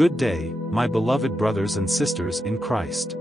Good day, my beloved brothers and sisters in Christ.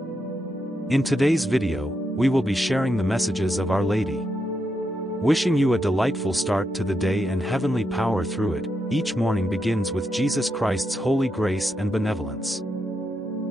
In today's video, we will be sharing the messages of Our Lady. Wishing you a delightful start to the day and heavenly power through it, each morning begins with Jesus Christ's holy grace and benevolence.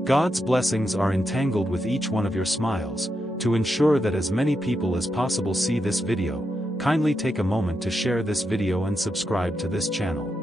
God's blessings are entangled with each one of your smiles, to ensure that as many people as possible see this video, kindly take a moment to share this video and subscribe to this channel.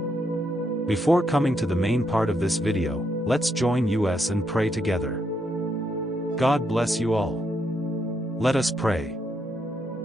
Before coming to the main part of this video, let's join us and pray together. God bless you all. Let us pray.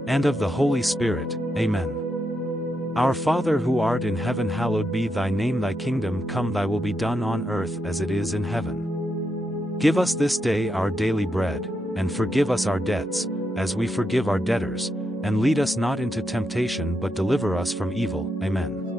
And of the Holy Spirit, Amen. Our Father who art in heaven hallowed be thy name thy kingdom come thy will be done on earth as it is in heaven. Give us this day our daily bread, and forgive us our debts, as we forgive our debtors, and lead us not into temptation but deliver us from evil, Amen.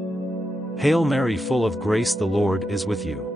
Hail Mary full of grace the Lord is with you.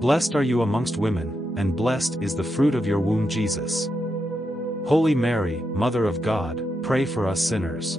Blessed are you amongst women, and blessed is the fruit of your womb Jesus. Holy Mary, Mother of God, pray for us sinners.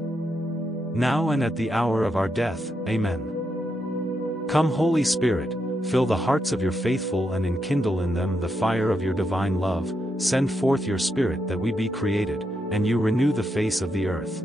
Now and at the hour of our death, Amen. Come Holy Spirit, fill the hearts of your faithful and enkindle in them the fire of your divine love, send forth your Spirit that we be created, and you renew the face of the earth.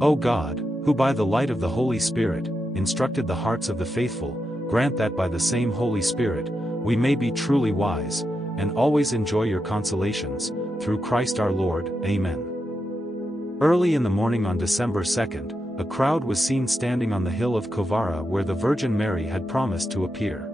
O God, who by the light of the Holy Spirit, instructed the hearts of the faithful, grant that by the same Holy Spirit, we may be truly wise, and always enjoy your consolations, through Christ our Lord, Amen. Early in the morning on December 2nd, a crowd was seen standing on the hill of Kovara where the Virgin Mary had promised to appear.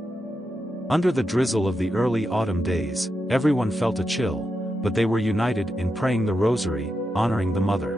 Under the drizzle of the early autumn days, everyone felt a chill, but they were united in praying the rosary, honoring the Mother.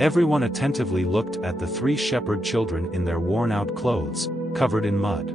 Everyone attentively looked at the three shepherd children in their worn-out clothes, covered in mud.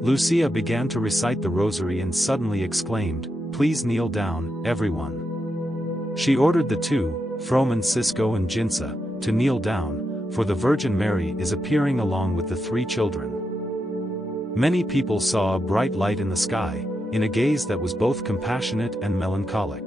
Lucia began to recite the rosary and suddenly exclaimed, Please kneel down, everyone. She ordered the two, Francisco and Jacinta, to kneel down, for the Virgin Mary is appearing along with the three children. Many people saw a bright light in the sky, in a gaze that was both compassionate and melancholic.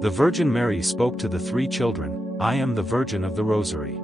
The Virgin Mary spoke to the three children, I am the Virgin of the Rosary.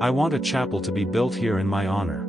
I want a chapel to be built here in my honor.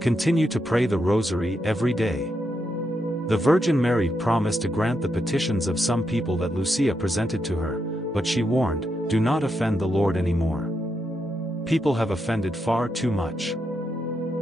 Continue to pray the Rosary every day. The Virgin Mary promised to grant the petitions of some people that Lucia presented to her, but she warned, do not offend the Lord anymore. People have offended far too much.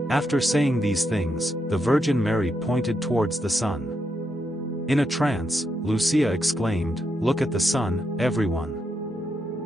After saying these things, the Virgin Mary pointed towards the sun. In a trance, Lucia exclaimed, Look at the sun, everyone.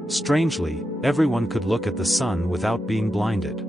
Strangely, everyone could look at the sun without being blinded.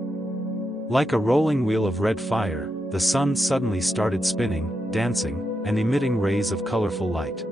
Like a rolling wheel of red fire, the sun suddenly started spinning, dancing, and emitting rays of colorful light.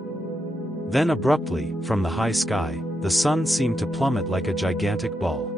Then abruptly, from the high sky, the sun seemed to plummet like a gigantic ball.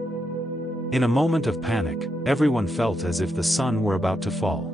In a moment of panic, everyone felt as if the sun were about to fall.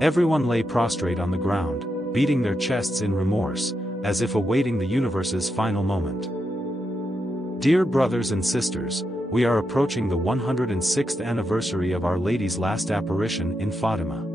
Everyone lay prostrate on the ground, beating their chests in remorse, as if awaiting the universe's final moment. Dear brothers and sisters, we are approaching the 106th anniversary of Our Lady's last apparition in Fatima.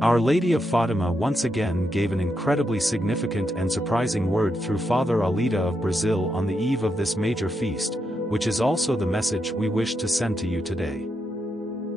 Our Lady of Fatima once again gave an incredibly significant and surprising word through Father Alida of Brazil on the eve of this major feast, which is also the message we wish to send to you today.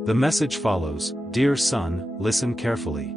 The message follows, Dear son, listen carefully.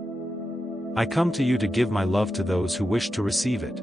I come to you to give my love to those who wish to receive it.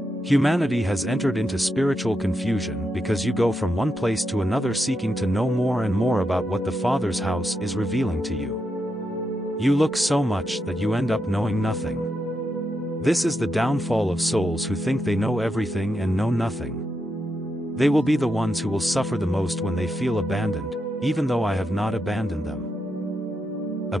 Humanity has entered into spiritual confusion because you go from one place to another seeking to know more and more about what the Father's house is revealing to you. You look so much that you end up knowing nothing. This is the downfall of souls who think they know everything and know nothing. They will be the ones who will suffer the most when they feel abandoned, even though I have not abandoned them. A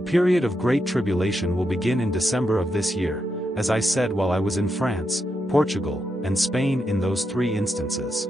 period of great tribulation will begin in December of this year, as I said while I was in France, Portugal, and Spain in those three instances.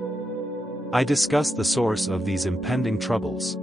I discuss the source of these impending troubles.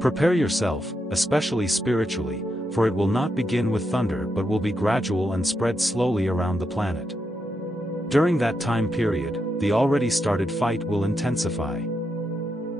Prepare yourself, especially spiritually, for it will not begin with thunder but will be gradual and spread slowly around the planet. During that time period, the already started fight will intensify.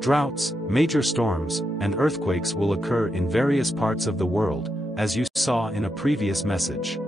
Droughts, major storms, and earthquakes will occur in various parts of the world, as you saw in a previous message.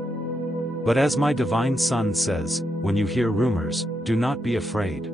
But as my divine Son says, when you hear rumors, do not be afraid.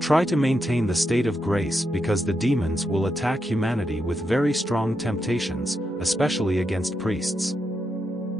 Try to maintain the state of grace because the demons will attack humanity with very strong temptations, especially against priests.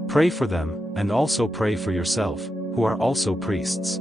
Pray for them, and also pray for yourself, who are also priests.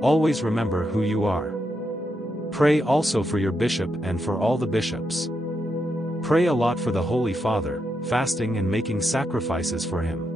Always remember who you are. Pray also for your bishop and for all the bishops. Pray a lot for the Holy Father, fasting and making sacrifices for him.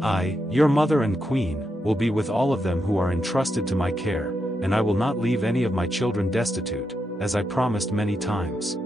I, your mother and queen, will be with all of them who are entrusted to my care, and I will not leave any of my children destitute, as I promised many times.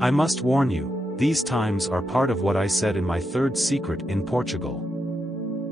I must warn you, these times are part of what I said in my third secret in Portugal.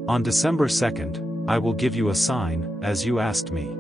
On December 2nd, I will give you a sign, as you asked me.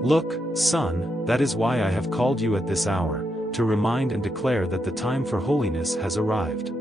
Look, son, that is why I have called you at this hour, to remind and declare that the time for holiness has arrived.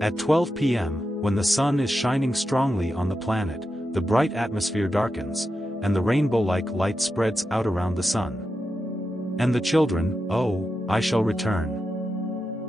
At 12 p.m., when the sun is shining strongly on the planet, the bright atmosphere darkens, and the rainbow-like light spreads out around the sun. And the children, oh, I shall return.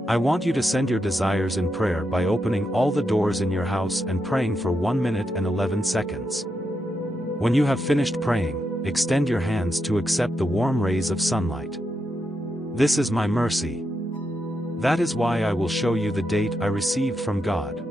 I want you to send your desires in prayer by opening all the doors in your house and praying for 1 minute and 11 seconds. When you have finished praying, extend your hands to accept the warm rays of sunlight. This is my mercy. That is why I will show you the date I received from God.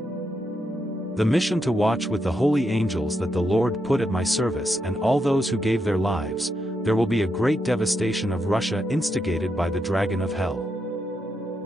The mission to watch with the holy angels that the Lord put at my service and all those who gave their lives, there will be a great devastation of Russia instigated by the dragon of hell.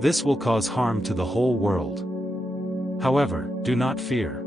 This will cause harm to the whole world. However, do not fear.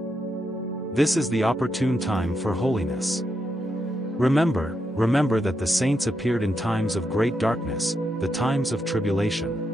This is the opportune time for holiness. Remember, remember that the saints appeared in times of great darkness, the times of tribulation.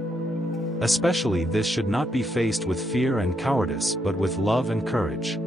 Especially this should not be faced with fear and cowardice but with love and courage.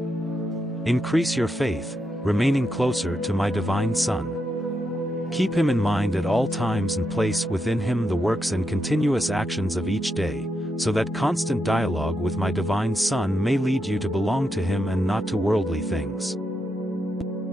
Increase your faith, remaining closer to my divine Son. Keep him in mind at all times and place within him the works and continuous actions of each day, so that constant dialogue with my divine Son may lead you to belong to him and not to worldly things.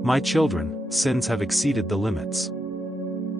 My children, sins have exceeded the limits.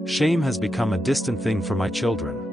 Shame has become a distant thing for my children.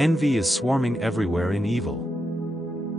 Envy is swarming everywhere in evil.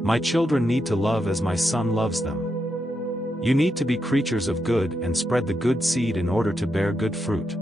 My children need to love as my son loves them. You need to be creatures of good and spread the good seed in order to bear good fruit.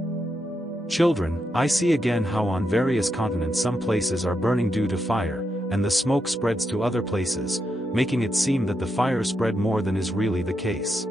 Children, I see again how on various continents some places are burning due to fire, and the smoke spreads to other places, making it seem that the fire spread more than is really the case.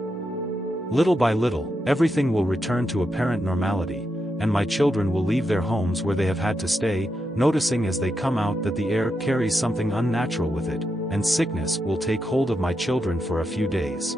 Little by little, everything will return to apparent normality, and my children will leave their homes where they have had to stay, noticing as they come out that the air carries something unnatural with it, and sickness will take hold of my children for a few days.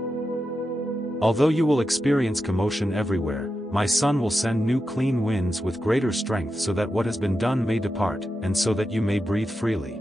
Although you will experience commotion everywhere, my son will send new clean winds with greater strength so that what has been done may depart, and so that you may breathe freely.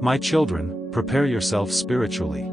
My children, prepare yourself spiritually.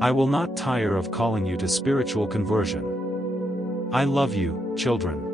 I will not tire of calling you to spiritual conversion. I love you, children.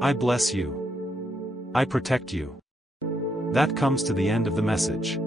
I bless you. I protect you. That comes to the end of the message.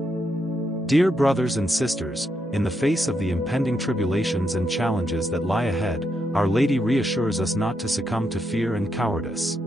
Dear brothers and sisters, in the face of the impending tribulations and challenges that lie ahead, Our Lady reassures us not to succumb to fear and cowardice.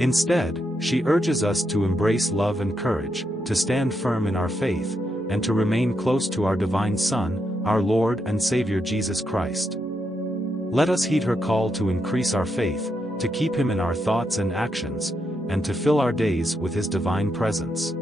Instead, she urges us to embrace love and courage, to stand firm in our faith, and to remain close to our divine Son, our Lord and Savior Jesus Christ. Let us heed her call to increase our faith, to keep him in our thoughts and actions, and to fill our days with his divine presence.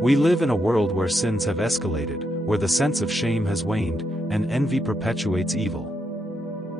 We live in a world where sins have escalated, where the sense of shame has waned, and envy perpetuates evil.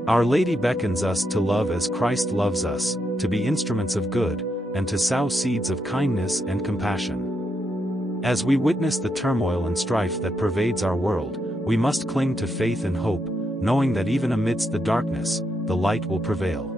Our Lady beckons us to love as Christ loves us, to be instruments of good, and to sow seeds of kindness and compassion. As we witness the turmoil and strife that pervades our world, we must cling to faith and hope, knowing that even amidst the darkness, the light will prevail.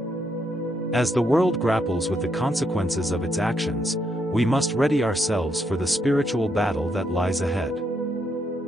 As the world grapples with the consequences of its actions, we must ready ourselves for the spiritual battle that lies ahead.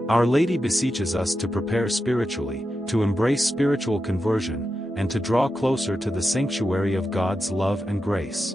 Our Lady beseeches us to prepare spiritually, to embrace spiritual conversion, and to draw closer to the sanctuary of God's love and grace.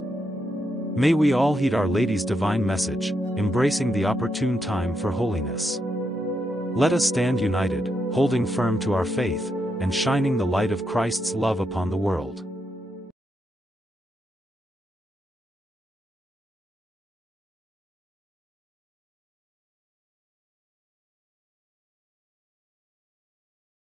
May we all heed Our Lady's divine message, embracing the opportune time for holiness. Let us stand united, holding firm to our faith, and shining the light of Christ's love upon the world.